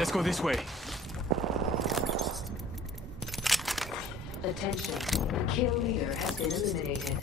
Let's go this way. Attention. The kill leader has been eliminated.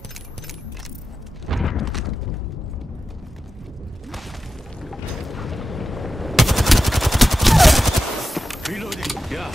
Reloading. Yeah,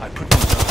I put them down.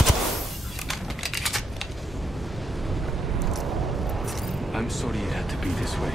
I'm sorry it had to be this way.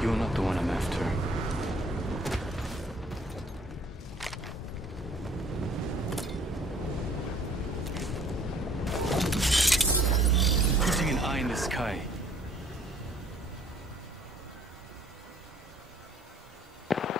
You're not the one I'm after. Putting an eye in the sky.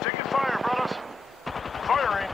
Taking fire, brothers. Firing.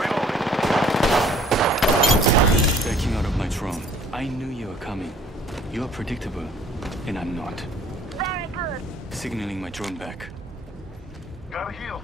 Reloading. Backing out of my drone. I knew you were coming. You're predictable, and I'm not. Very good. Signaling my drone back. Gotta heal.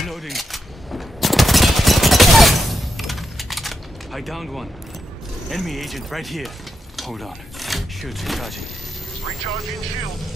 Reloading. I downed one. Enemy agent right here. Hold on. Shields recharging. Recharging shield.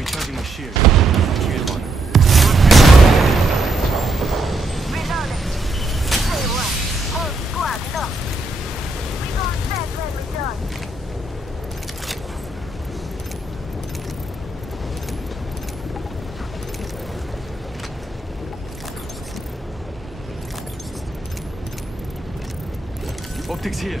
Optics here.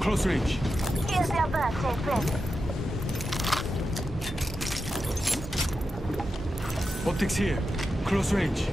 Close range. Here's their present. Optics here. Close range.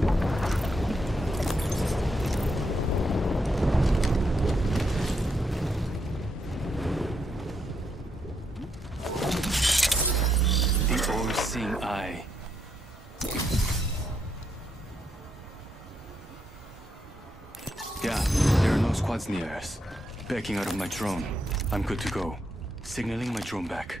Squads near us. Backing out of my drone. I'm good to go. Signaling my drone back.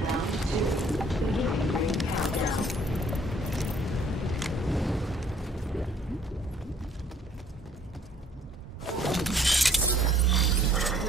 Round two. Beginning ring countdown.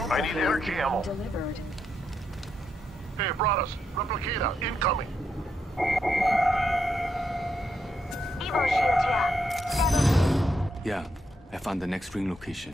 I need energy ammo. Delivered. Hey, brothers. Replicator incoming. Evo shield here. Level Yeah, I found the next ring location.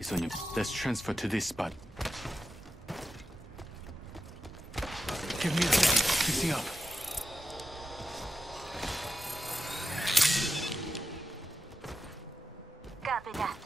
It's on your. Let's transfer to this spot. Give me a second. Fixing up. Copy that.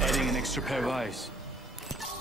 Adding an extra pair eyes.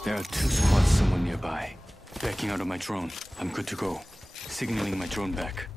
There are two squads somewhere nearby. Backing out of my drone. I'm good to go. Signaling my drone back.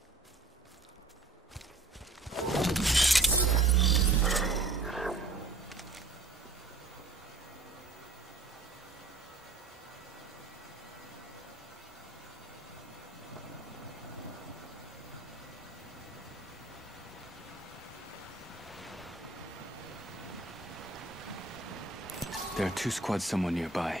There are two squads somewhere nearby.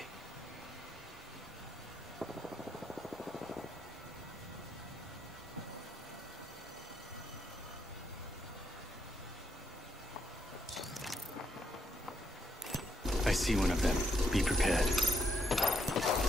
I see one of them. Be prepared.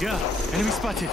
Yeah, enemy spotted.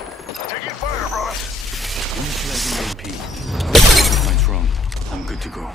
Taking fire, brothers. Initializing AMP. My drone. I'm good to go.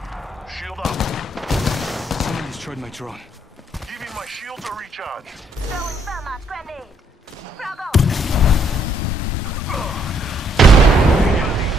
Shield up. Someone destroyed my drone shields are recharged. Throwing Belmont's grenade. Bravo!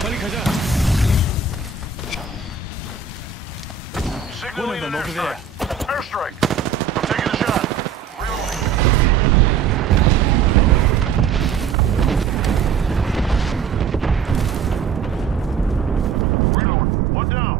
빨리 가자. Signaling an airstrike. Airstrike. I'm taking a shot. Reload. Reload. One down.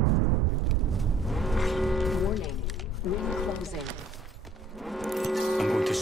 Warning. Ring closing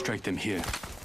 strike them here.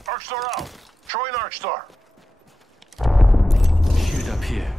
Arcstar out. Throwing Arcstar. Shield up here.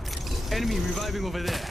Enemy reviving over there.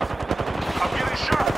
I'm getting shot.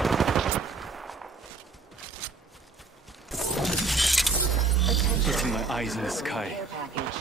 Putting my eyes in the sky. Care package.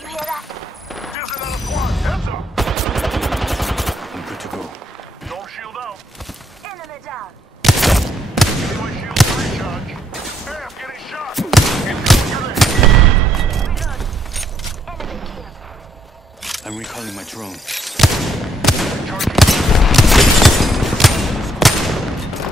You hear that? There's another squad. Heads up. I'm good to go. Don't shield out. Enemy down. Give me my shield to recharge. Hey, I'm getting shot. Incoming grenade. Reload. Enemy killed. I'm recalling my drone. Charging.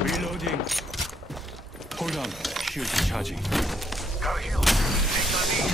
Reloading. Hold on. Shield is charging. Gotta heal. Things I need.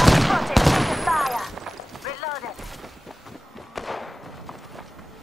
I'm spotted. Taking fire. Reloaded.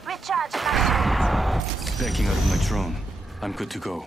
Recharging my shields. Backing out of my drone. I'm good to go.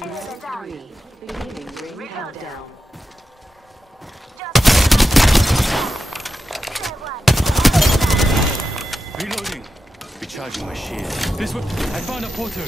Enemy down. Three. Beginning ring Reloading. countdown. Just. Say what? Reloading. Recharging my shield. This way. I found a porter.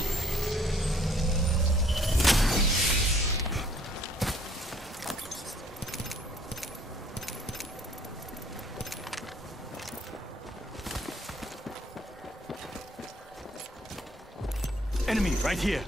Enemy right here.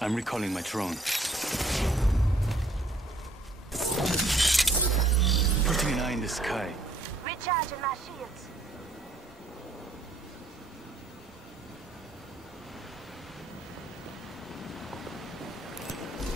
I'm recalling my drone. Putting an eye in the sky. Recharging my shields.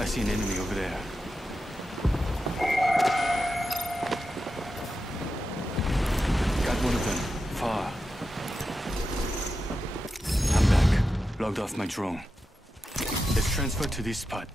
I see an enemy over there. Got one of them. Far. I'm back. Logged off my drone. Let's transfer to this spot.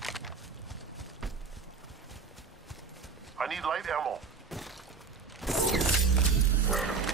I need light ammo.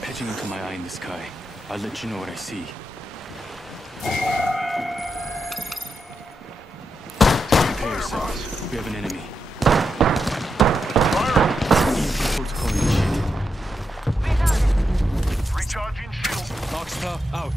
Patching into my eye in the sky. I'll let you know what I see. Prepare yourself. We have an enemy. Fire. Protocol initiated. Recharging shield. Oxflow out.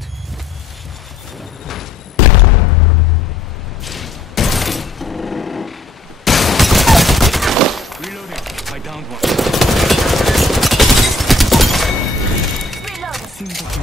Reloading. I downed one. Reloaded. Seems like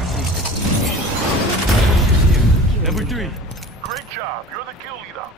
you're. Number three. Great job. You're the kill leader.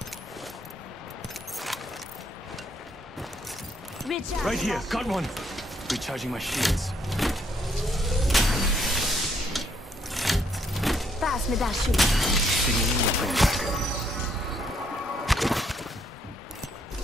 Right here. Got one. Recharging my shields. Pass me that shield. Signaling my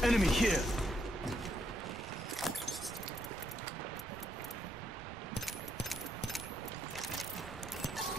drone. Enemy here.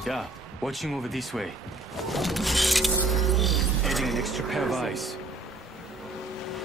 Yeah, watching over this way. Adding an extra pair of eyes.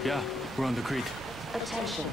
Yeah, we're on the grid. Attention.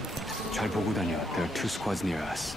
잘 보고 다녀. There are two squads near us.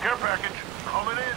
Care package. Coming in.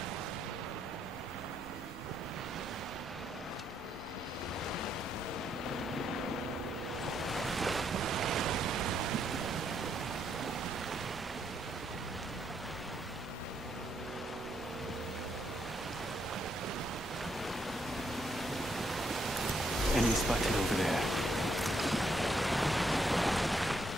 Enemy spotted over there.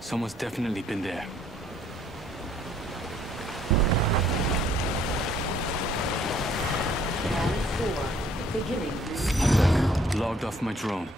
Someone's definitely been there. I'm back. Logged off my drone.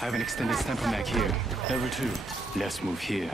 I have an extended sniper mag here. Level 2. Let's move here.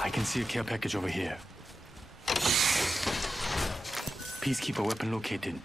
I can see a care package over here. Peacekeeper weapon located.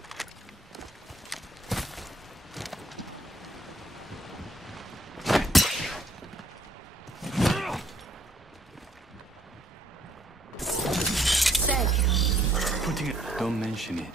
Don't mention it.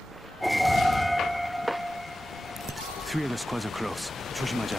Three other squads are close. 조심하자.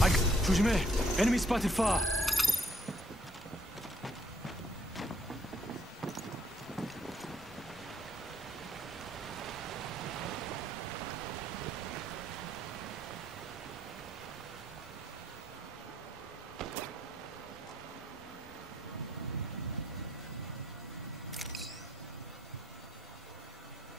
아, 조심해. Enemy spotted far.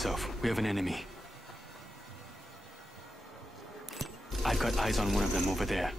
Yourself. We have an enemy. I've got eyes on one of them over there.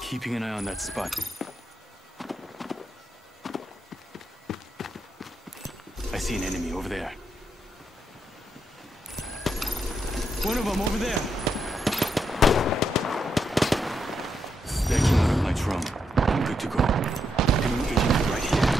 Keeping an eye on that spot. I see an enemy over there. One of them over there. Backing out of my drone. I'm good to go. Agent right here.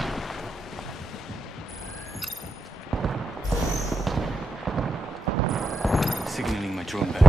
Signaling my drone back.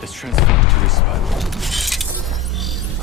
Let's transfer to this spot.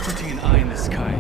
Putting an eye in the sky.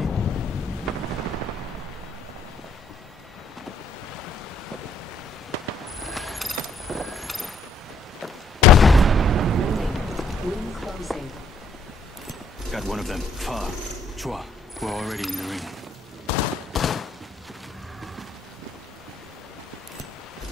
Moving. Ring closing. Got one of them. Fa. Chua. We're already in the ring.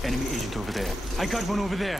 Enemy agent over there. I got one over there.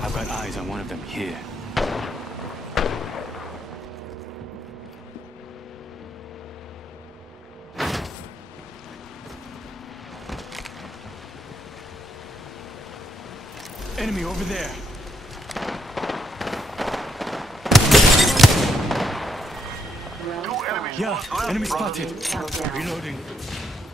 I've got eyes on one of them here. Enemy over there. Round Two five. enemies Yeah, left. Enemy spotted. Reloading.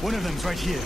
One of them's right here.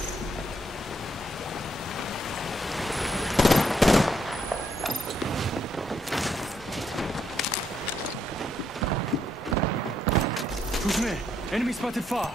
Enemy spotted far.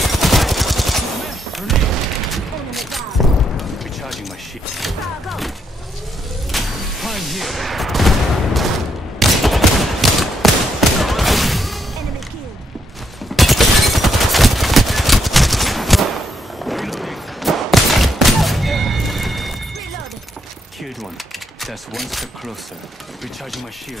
That's one step closer. Recharging my shield.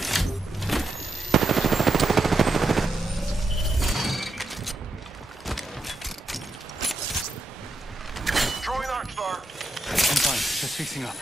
Throwing Arc Star. I'm fine. Just fixing up.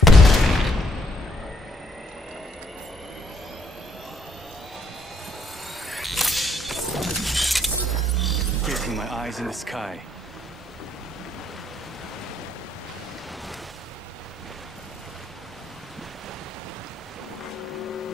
Getting my eyes in the sky.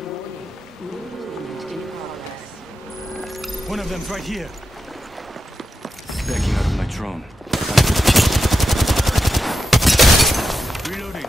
Warning. New movement in progress. One of them's right here. Backing out of my drone. Reloading.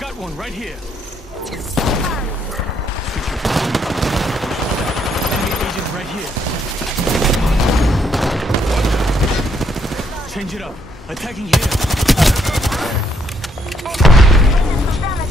Got one right here. Enemy agent right here. Change it up. Attacking here.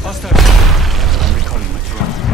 Hostile. I'm recalling my drone.